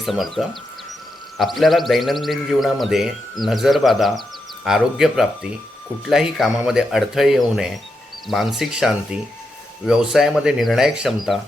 समर्थ आपल्याला दैनंदिन जीवनामध्ये नजरबाधा आरोग्यप्राप्ती कुठल्याही कामामध्ये अडथळे येऊ नये मानसिक शांती व्यवसायामध्ये निर्णायक क्षमता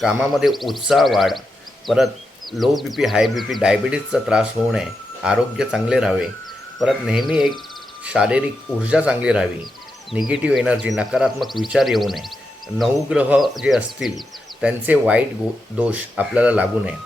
कामामध्ये उत्साह वाढ परत low B P high B P डायबिटीजचा त्रास होऊ नये आरोग्य चांगले राहावे परत नेहमी एक शारीरिक ऊर्जा चांगली राहावी निगेटिव्ह एनर्जी नकारात्मक विचार येऊ नये नऊ ग्रह जे असतील त्यांचे वाईट गो दोष आपल्याला लागू नये.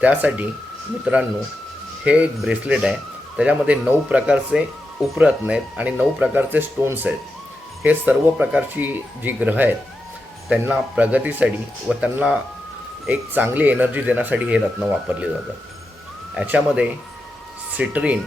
त्यासाठी मित्रांनो हे एक ब्रेसलेट आहे. त्याच्यामध्ये नऊ प्रकारचे उपरत्न आहेत आणि नऊ प्रकारचे स्टोन्स आहेत. हे सर्व प्रकारची जी ग्रह आहेत त्यांना प्रगतीसाठी व त्यांना एक चांगली एनर्जी देण्यासाठी हे रत्न वापरले जातात. याच्यामध्ये citrine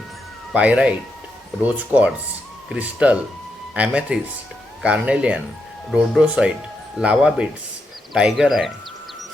pyrite rose quartz crystal amethyst carnelian rhodochrosite lava beads tiger आहे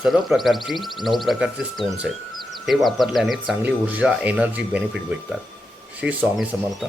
सर्व प्रकारची नऊ प्रकारचे स्टोन्स आहेत. हे वापरल्याने चांगली ऊर्जा एनर्जी बेनिफिट भेटतात. श्री स्वामी समर्थ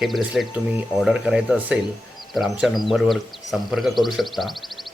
हे ब्रेसलेट तुम्ही ऑर्डर करायचं असेल तर आमच्या नंबरवर संपर्क करू शकता.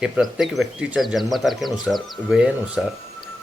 हे प्रत्येक व्यक्तीच्या जन्मतारखेनुसार वेळेनुसार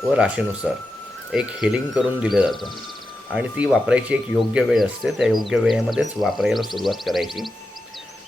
व राशीनुसार एक हिलिंग करून दिलं जातं. आणि ती वापरायची एक योग्य वेळ असते त्या योग्य वेळेमध्येच वापरायला सुरुवात करायची.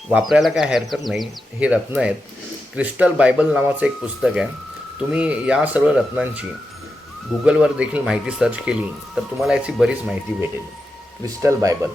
वापरायला काय हरकत नाही हे रत्न आहेत. क्रिस्टल बायबल नावाचं एक पुस्तक आहे. तुम्ही या सर्व रत्नांची गुगलवर देखील माहिती सर्च केली तर तुम्हाला याची बरीच माहिती भेटेल. क्रिस्टल बायबल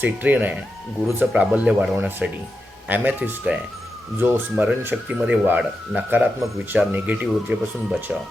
सिट्रीन आहे गुरुचं प्राबल्य वाढवण्यासाठी. ॲमेथिस्ट आहे जो स्मरणशक्तीमध्ये वाढ नकारात्मक विचार निगेटिव्ह ऊर्जेपासून बचाव.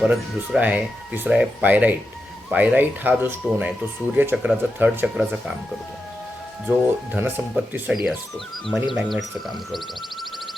परत दुसरा आहे तिसरा आहे पायराईट पायराईट हा जो स्टोन आहे तो सूर्यचक्राचं थर्ड चक्राचं काम करतो. जो धनसंपत्तीसाठी असतो मनी मॅग्नेटचं काम करतो.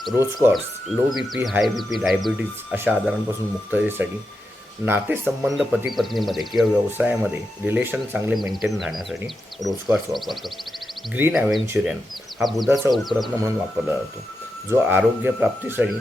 रोजकॉर्स low B P high B P diabetes अशा आजारांपासून मुक्ततेसाठी नातेसंबंध पती पत्नीमध्ये किंवा व्यवसायामध्ये रिलेशन चांगले मेंटेन राहण्यासाठी रोजकॉर्स वापरतात. ग्रीन ॲव्हेंच्युरियन हा बुधाचा उपरत्न म्हणून वापरला जातो जो आरोग्य प्राप्तीसाठी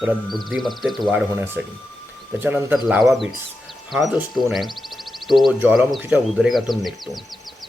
परत बुद्धिमत्तेत वाढ होण्यासाठी. त्याच्यानंतर लावा बीट्स हा जो स्टोन आहे तो ज्वालामुखीच्या उद्रेकातून निघतो.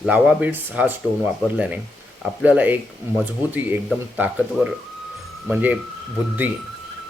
लावा बीट्स हा स्टोन वापरल्याने आपल्याला एक मजबूती एकदम ताकदवर म्हणजे बुद्धी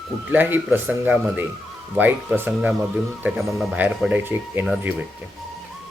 कुठल्याही प्रसंगामध्ये वाईट प्रसंगामधून त्याच्यामधनं बाहेर पडायची एक एनर्जी भेटते.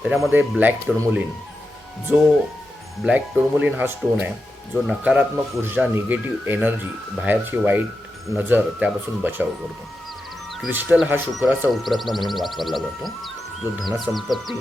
त्याच्यामध्ये ब्लॅक टुर्मुलिन जो ब्लॅक टुर्मुलिन हा स्टोन आहे जो नकारात्मक ऊर्जा निगेटिव्ह एनर्जी बाहेरची वाईट नजर त्यापासून बचाव करतो. क्रिस्टल हा शुक्राचा उपरत्न म्हणून वापरला जातो जो धनसंपत्ती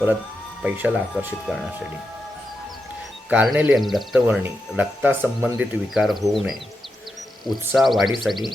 परत पैशाला आकर्षित करण्यासाठी. कार्नेलियन रक्तवर्णी रक्तासंबंधित विकार होऊ नये उत्साह वाढीसाठी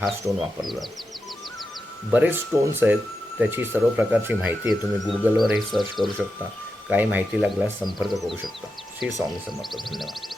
हा स्टोन वापरला. जातो बरेच स्टोन्स आहेत त्याची सर्व प्रकारची माहिती आहे. तुम्ही गुगलवर हे सर्च करू शकता. काही माहिती लागल्यास संपर्क करू शकता. श्री स्वामी समर्थ. धन्यवाद.